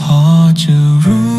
พอจะรู้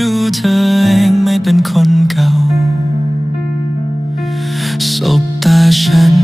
ดูเธอเองไม่เป็นคนเก่า สบตาฉัน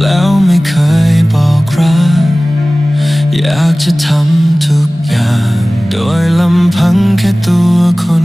แล้วไม่เคยบอกรัก อยากจะทำทุกอย่าง โดยลำพังแค่ตัวคน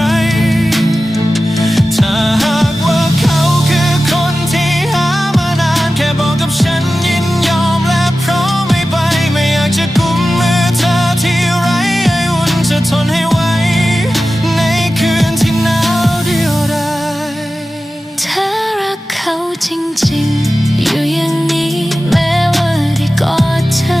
อยู่อย่างนี้แม้ว่าได้กอดเธอ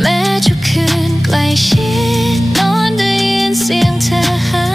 แม้ทุกคืนใกลชิดนอนได้ยินเสียงเธอ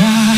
Yeah.